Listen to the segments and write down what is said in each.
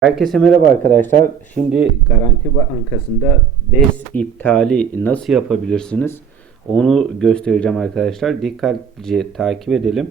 Herkese merhaba arkadaşlar. Şimdi Garanti Bankası'nda BES iptali nasıl yapabilirsiniz? Onu göstereceğim arkadaşlar. Dikkatlice takip edelim.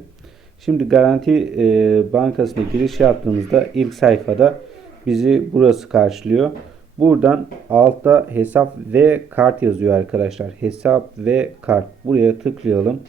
Şimdi Garanti e, Bankası'na giriş yaptığımızda ilk sayfada bizi burası karşılıyor. Buradan altta hesap ve kart yazıyor arkadaşlar. Hesap ve kart. Buraya tıklayalım.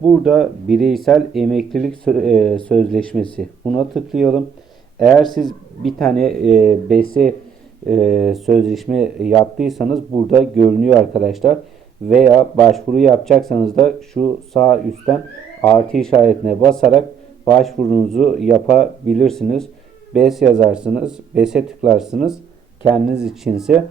Burada bireysel emeklilik e, sözleşmesi. Buna tıklayalım. Eğer siz bir tane e, BS e, sözleşme yaptıysanız burada görünüyor arkadaşlar. Veya başvuru yapacaksanız da şu sağ üstten artı işaretine basarak başvurunuzu yapabilirsiniz. BES yazarsınız, BES'e tıklarsınız. Kendiniz içinse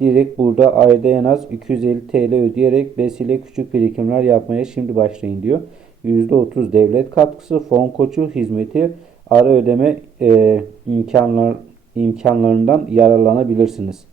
direkt burada ayda en az 250 TL ödeyerek BES ile küçük birikimler yapmaya şimdi başlayın diyor. %30 devlet katkısı, fon koçu hizmeti, ara ödeme e, imkanlar imkanlarından yararlanabilirsiniz.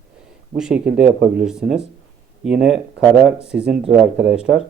Bu şekilde yapabilirsiniz. Yine karar sizindir arkadaşlar.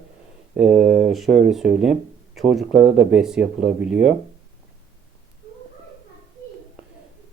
E, şöyle söyleyeyim. Çocuklara da BES yapılabiliyor.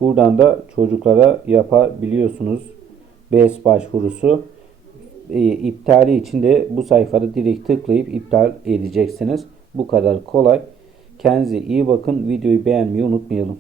Buradan da çocuklara yapabiliyorsunuz. BES başvurusu. E, iptali için de bu sayfada direkt tıklayıp iptal edeceksiniz. Bu kadar kolay. Kendinize iyi bakın. Videoyu beğenmeyi unutmayalım.